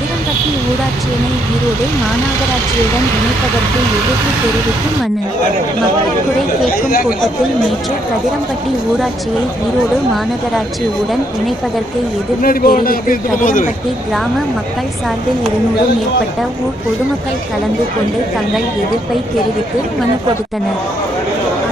கதிரம்பட்டி ஊராட்சியினை ஈரோடு மாநகராட்சியுடன் இணைப்பதற்கு எதிர்ப்பு தெரிவித்து மனு. மக்கள் குறை கேட்கும் கூட்டத்தில் நேற்று கதிரம்பட்டி ஊராட்சியை ஈரோடு மாநகராட்சியுடன் இணைப்பதற்கு எதிர்ப்பு தெரிவித்து கதிரம்பட்டி கிராம மக்கள் சார்பில் இருநூறு மேற்பட்ட ஊர் பொதுமக்கள் கலந்து கொண்டு தங்கள் எதிர்ப்பை தெரிவித்து மனு கொடுத்தனர்.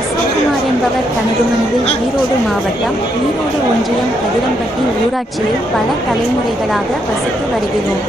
அசோக்குமார் என்பவர் தனது மனுவில் ஈரோடு மாவட்டம் ஈரோடு ஒன்றியம் கதிரம்பட்டி ஊராட்சியில் பல தலைமுறைகளாக வசித்து வருகிறோம்.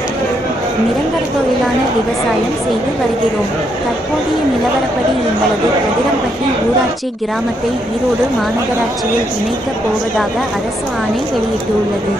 நிரந்தர தொழிலான விவசாயம் செய்து வருகிறோம். தற்போதைய நிலவரப்படி எங்களது கதிரம்பட்டி ஊராட்சி கிராமத்தை ஈரோடு மாநகராட்சியில் இணைக்கப் போவதாக அரசு ஆணை வெளியிட்டுள்ளது.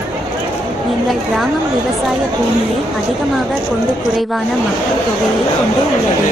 எங்கள் கிராமம் விவசாய பூமியை அதிகமாக கொண்டு குறைவான மக்கள் தொகையை கொண்டு உள்ளது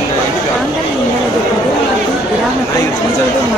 தாங்கள் எங்களது கதிரம்பட்டி கிராமத்தை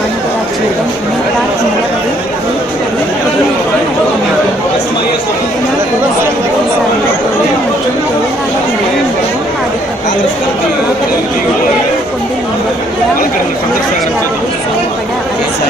ஈரோடு மாநகராட்சியுடன் இணைத்தால் நிலவரி வீட்டுவரி குடிநீர் அதிகமாகும் இதனால் விவசாயத்தை சார்ந்த தொழில் மற்றும் தொழிலாளர் நலன் மிகவும் பாதிக்கப்படும் ஆகவே இதை கருத்தில் கொண்டு நீங்கள் கிராமத்தை ஊராட்சியாகவே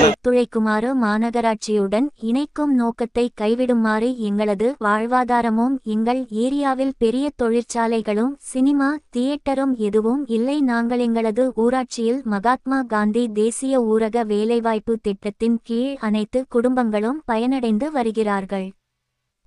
ஒத்துழைக்குமாறு மாநகராட்சியுடன் இணைக்கும் நோக்கத்தை கைவிடுமாறு எங்களது வாழ்வாதாரமும் எங்கள் ஏரியாவில் பெரிய தொழிற்சாலைகளும் சினிமா தியேட்டரும் எதுவும் இல்லை. நாங்கள் எங்களது ஊராட்சியில் மகாத்மா காந்தி தேசிய ஊரக வேலைவாய்ப்பு திட்டத்தின் கீழ் அனைத்து குடும்பங்களும் பயனடைந்து வருகிறார்கள்.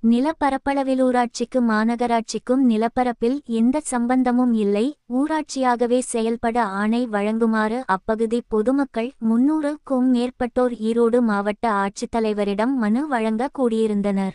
நிலப்பரப்பளவில் ஊராட்சிக்கு மாநகராட்சிக்கும் நிலப்பரப்பில் எந்த சம்பந்தமும் இல்லை. ஊராட்சியாகவே செயல்பட ஆணை வழங்குமாறு அப்பகுதி பொதுமக்கள் முன்னூறுக்கும் மேற்பட்டோர் ஈரோடு மாவட்ட ஆட்சித்தலைவரிடம் மனு வழங்க கூடியிருந்தனர்.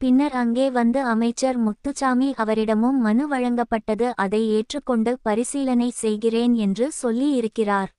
பின்னர் அங்கே வந்து அமைச்சர் முத்துசாமி அவரிடமும் மனு வழங்கப்பட்டது. அதை ஏற்றுக்கொண்டு பரிசீலனை செய்கிறேன் என்று சொல்லியிருக்கிறார்.